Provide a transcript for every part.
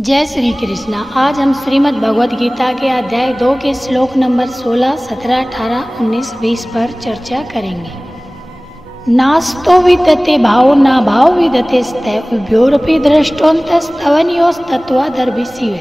जय श्री कृष्णा। आज हम श्रीमद् भगवद गीता के अध्याय दो के श्लोक नंबर 16, 17, 18, 19, 20 पर चर्चा करेंगे। नास्तो विदते भाव ना भाव विदते उभ्योरपि दृष्टोन्तस्तवनियोस्तत्वादर्भिशिव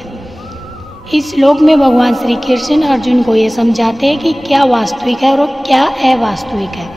इस श्लोक में भगवान श्री कृष्ण अर्जुन को ये समझाते हैं कि क्या वास्तविक है और क्या अवास्तविक है।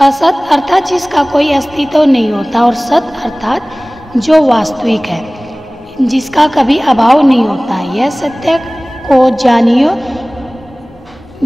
असत अर्थात जिसका कोई अस्तित्व नहीं होता और सत अर्थात जो वास्तविक है। जिसका कभी अभाव नहीं होता। यह सत्य को जानियो,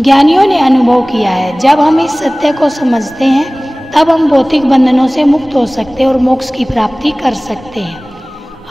ज्ञानियों ने अनुभव किया है। जब हम इस सत्य को समझते हैं, तब हम भौतिक बंधनों से मुक्त हो सकते हैं और मोक्ष की प्राप्ति कर सकते हैं।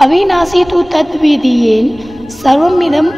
अविनाशी तु तद्विदीयेन सर्वमिदम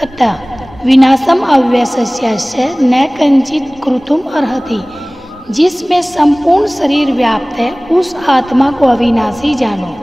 तथा विनाशम अव्यस्य न कंचित कृतुम अर्ति जिसमें संपूर्ण शरीर व्याप्त है, उस आत्मा को अविनाशी जानो।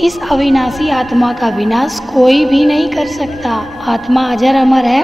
इस अविनाशी आत्मा का विनाश कोई भी नहीं कर सकता। आत्मा अजर अमर है।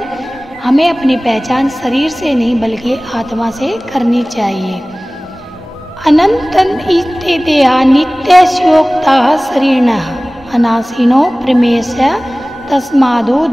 हमें अपनी पहचान शरीर से नहीं, बल्कि आत्मा से करनी चाहिए। अनंतन देहा नित्य शोक्ता शरीर अनासीनो प्रमेश तस्मादो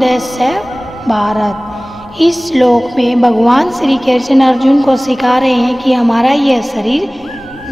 भारत। इस श्लोक में भगवान श्री कृष्ण अर्जुन को सिखा रहे हैं कि हमारा यह शरीर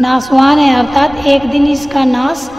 नासवान है, अर्थात एक दिन इसका नाश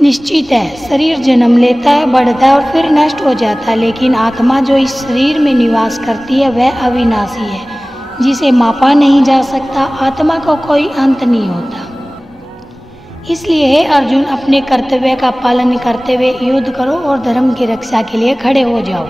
निश्चित है। शरीर जन्म लेता है बढ़ता है और फिर नष्ट हो जाता है लेकिन आत्मा जो इस शरीर में निवास करती है, वह अविनाशी है, जिसे मापा नहीं जा सकता, आत्मा को कोई अंत नहीं होता। इसलिए हे अर्जुन, अपने कर्तव्य का पालन करते हुए युद्ध करो और धर्म की रक्षा के लिए खड़े हो जाओ।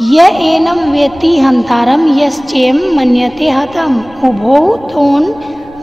यह एनम व्यति हंतारम, यश्चेम मन्यते हतम। उभो तोन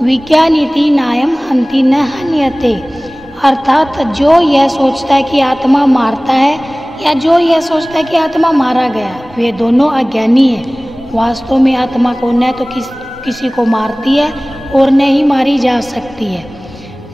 विज्ञानीति नायम हंति न हन्यते। अर्थात जो यह सोचता है कि आत्मा मारता है या जो यह सोचता है कि आत्मा मारा गया, वे दोनों अज्ञानी हैं। वास्तव में आत्मा को न तो किस, किसी को मारती है और न ही मारी जा सकती है।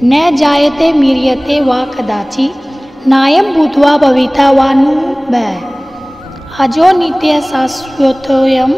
न जायते मीरियते व कदाची नायम भूतवा भविता वानु अजो नित्य शाश्वतोयम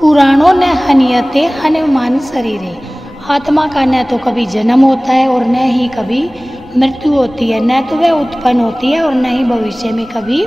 पुराणों न हनियते हनुमान शरीरे। आत्मा का न तो कभी जन्म होता है और न ही कभी मृत्यु होती है। न तो वह उत्पन्न होती है और न ही भविष्य में कभी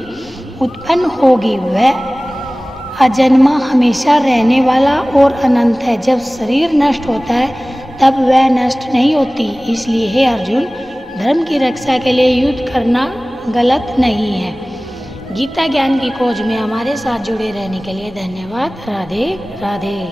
उत्पन्न होगी। वह अजन्मा हमेशा रहने वाला और अनंत है। जब शरीर नष्ट होता है, तब वह नष्ट नहीं होती। इसलिए हे अर्जुन, धर्म की रक्षा के लिए युद्ध करना गलत नहीं है। गीता ज्ञान की खोज में हमारे साथ जुड़े रहने के लिए धन्यवाद। राधे राधे।